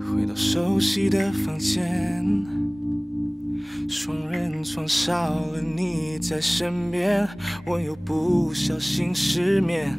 回到熟悉的房间，双人床少了你在身边，我又不小心失眠。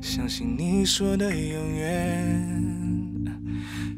相信你说的永远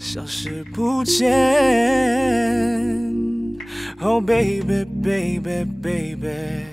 消失不见。Oh baby baby baby。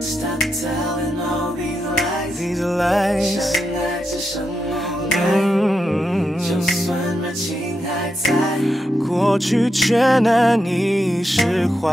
Stop telling all these lies，These lies，相爱只剩梦魇。嗯，就算热情还在过去却难以释怀。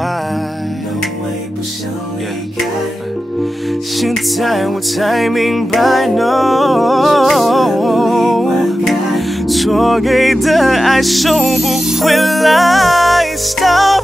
，No way 不想离开。现在我才明白，no，错给的爱收不回来。Stop，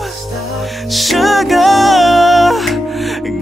是个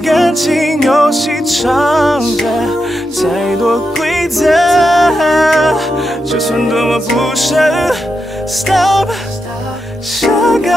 感情游戏，藏着太多规则，就算多么不舍。Stop，是个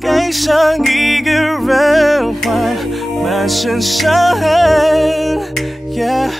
该上一个人还满身伤痕。Yeah。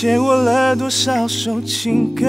写过了多少首情歌，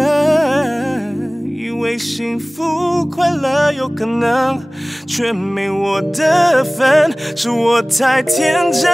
以为幸福快乐有可能，却没我的份，是我太天真，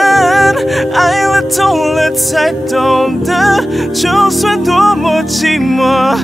爱了痛了才懂得，就算多么寂寞，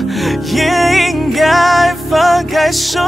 也应该放开手。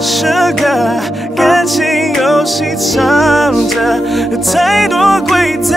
是个感情游戏，藏着太多规则，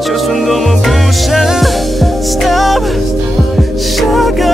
就算多么不舍，Stop，是个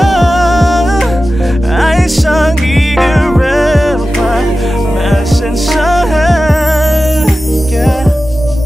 爱上一个人会满身伤痕，Yeah，Stop，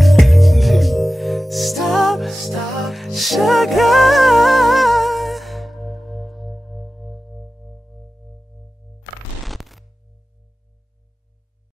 是个。